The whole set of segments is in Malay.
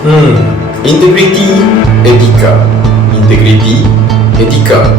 Hmm, integriti, etika. Integriti, etika.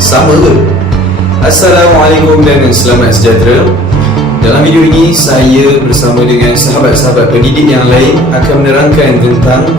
Sama ke? Assalamualaikum dan selamat sejahtera. Dalam video ini, saya bersama dengan sahabat-sahabat pendidik yang lain akan menerangkan tentang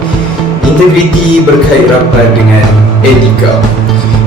integriti berkait rapat dengan etika.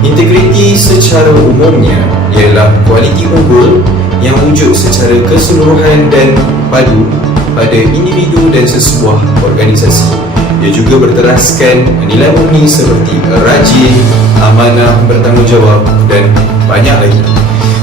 Integriti secara umumnya ialah kualiti unggul yang wujud secara keseluruhan dan padu pada individu dan sesebuah organisasi. Ia juga berteraskan nilai murni seperti rajin, amanah, bertanggungjawab dan banyak lagi.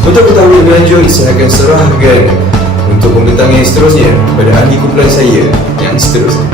Untuk ketahui lebih lanjut, saya akan serahkan untuk pembentang yang seterusnya pada ahli kumpulan saya yang seterusnya.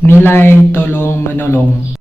Nilai tolong menolong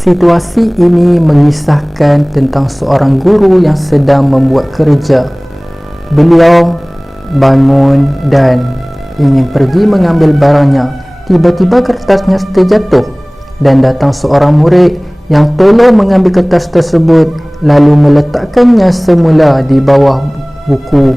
Situasi ini mengisahkan tentang seorang guru yang sedang membuat kerja. Beliau bangun dan ingin pergi mengambil barangnya. Tiba-tiba kertasnya terjatuh dan datang seorang murid yang tolong mengambil kertas tersebut lalu meletakkannya semula di bawah buku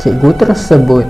cikgu tersebut.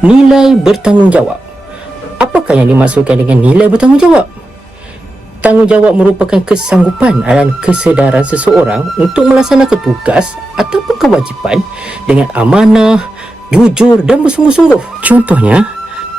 Nilai bertanggungjawab. Apakah yang dimaksudkan dengan nilai bertanggungjawab? Tanggungjawab merupakan kesanggupan dan kesedaran seseorang untuk melaksanakan tugas ataupun kewajipan dengan amanah, jujur dan bersungguh-sungguh. Contohnya,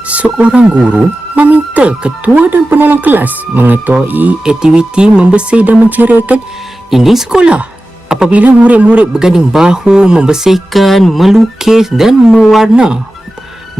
seorang guru meminta ketua dan penolong kelas mengetuai aktiviti membersih dan menceraikan dinding sekolah. Apabila murid-murid berganding bahu membersihkan, melukis dan mewarna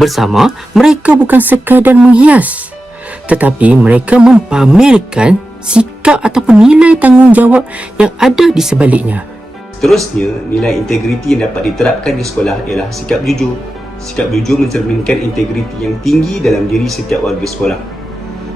bersama, mereka bukan sekadar menghias tetapi mereka mempamerkan sikap ataupun nilai tanggungjawab yang ada di sebaliknya. Seterusnya, nilai integriti yang dapat diterapkan di sekolah ialah sikap jujur. Sikap jujur mencerminkan integriti yang tinggi dalam diri setiap warga sekolah.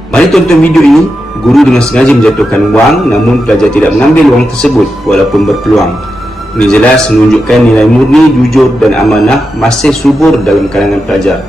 Mari tonton video ini, guru dengan sengaja menjatuhkan wang namun pelajar tidak mengambil wang tersebut walaupun berpeluang. Ini jelas menunjukkan nilai murni, jujur dan amanah masih subur dalam kalangan pelajar.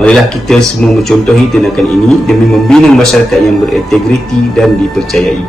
Marilah kita semua mencontohi tindakan ini demi membina masyarakat yang berintegriti dan dipercayai.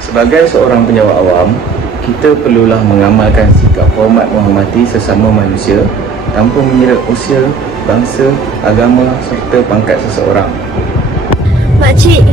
Sebagai seorang penjawat awam, kita perlulah mengamalkan sikap hormat menghormati sesama manusia tanpa mengira usia, bangsa, agama serta pangkat seseorang. Makcik,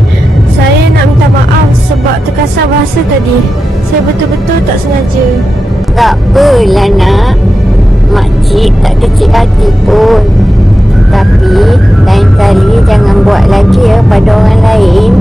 saya nak minta maaf sebab terkasar bahasa tadi. Saya betul-betul tak sengaja. Tak apalah nak Makcik tak kecil hati pun Tapi lain kali jangan buat lagi ya pada orang lain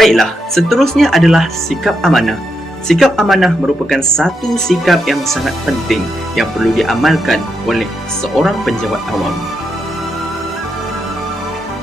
Baiklah, seterusnya adalah sikap amanah. Sikap amanah merupakan satu sikap yang sangat penting yang perlu diamalkan oleh seorang penjawat awam.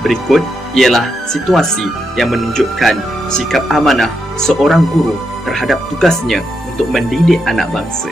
Berikut ialah situasi yang menunjukkan sikap amanah seorang guru terhadap tugasnya untuk mendidik anak bangsa.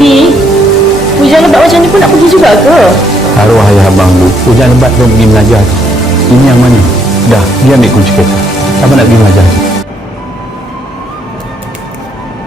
Di, hujan lebat macam ni pun nak pergi juga ke? Arwah ayah abang tu Hujan lebat dia pergi mengajar Ini yang mana? Dah, dia ambil kunci kereta Abang nak pergi mengajar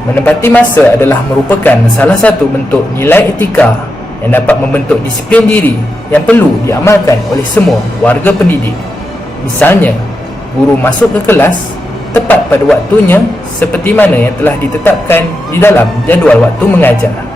Menempati masa adalah merupakan salah satu bentuk nilai etika yang dapat membentuk disiplin diri yang perlu diamalkan oleh semua warga pendidik. Misalnya, guru masuk ke kelas tepat pada waktunya seperti mana yang telah ditetapkan di dalam jadual waktu mengajar.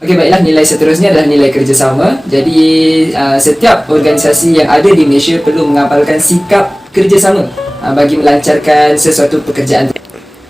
Okey baiklah nilai seterusnya adalah nilai kerjasama. Jadi uh, setiap organisasi yang ada di Malaysia perlu mengamalkan sikap kerjasama uh, bagi melancarkan sesuatu pekerjaan.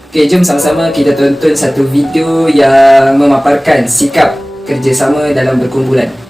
Okey jom sama-sama kita tonton satu video yang memaparkan sikap kerjasama dalam berkumpulan.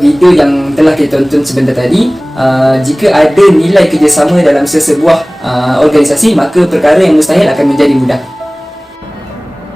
Video yang telah kita tonton sebentar tadi uh, jika ada nilai kerjasama dalam sesebuah uh, organisasi maka perkara yang mustahil akan menjadi mudah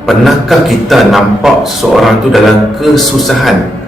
Pernahkah kita nampak seseorang tu dalam kesusahan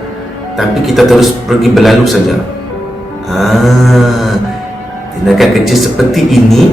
tapi kita terus pergi berlalu saja? Ah, tindakan kerja seperti ini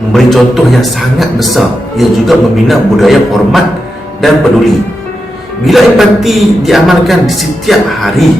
memberi contoh yang sangat besar. Ia juga membina budaya hormat dan peduli. Bila empati diamalkan di setiap hari,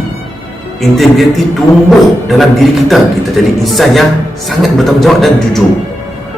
integriti tumbuh dalam diri kita. Kita jadi insan yang sangat bertanggungjawab dan jujur.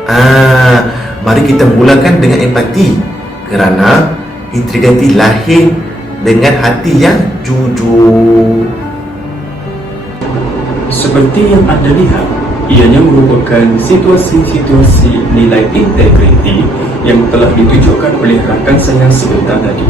Ah, Mari kita mulakan dengan empati kerana integriti lahir dengan hati yang jujur. Seperti yang anda lihat, ianya merupakan situasi-situasi nilai integriti yang telah ditunjukkan oleh rakan saya sebentar tadi.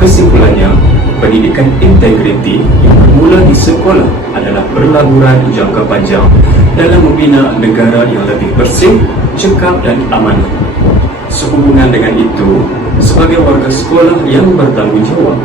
Kesimpulannya, pendidikan integriti yang bermula di sekolah adalah perlaburan jangka panjang dalam membina negara yang lebih bersih, cekap dan amanah. Sehubungan dengan itu, sebagai warga sekolah yang bertanggungjawab,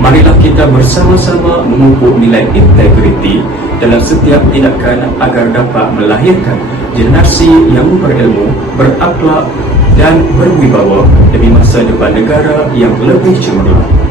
marilah kita bersama-sama memupuk nilai integriti dalam setiap tindakan agar dapat melahirkan generasi yang berilmu, berakhlak dan berwibawa demi masa depan negara yang lebih cemerlang.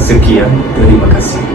Sekian, terima kasih.